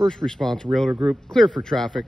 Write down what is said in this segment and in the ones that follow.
First Response Realtor Group, clear for traffic.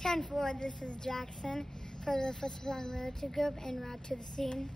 10-4, this is Jaxon for the First Response Realtor Group en route to the scene.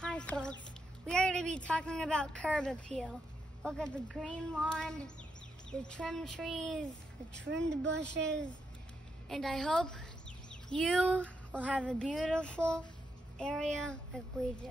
Hi folks, we are going to be talking about curb appeal. Look at the green lawn, the trimmed trees, the trimmed bushes, and I hope you will have a beautiful area like we do.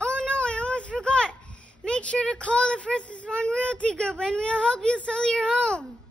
Oh no, I almost forgot. Make sure to call the First Respond Realty Group and we'll help you sell your home.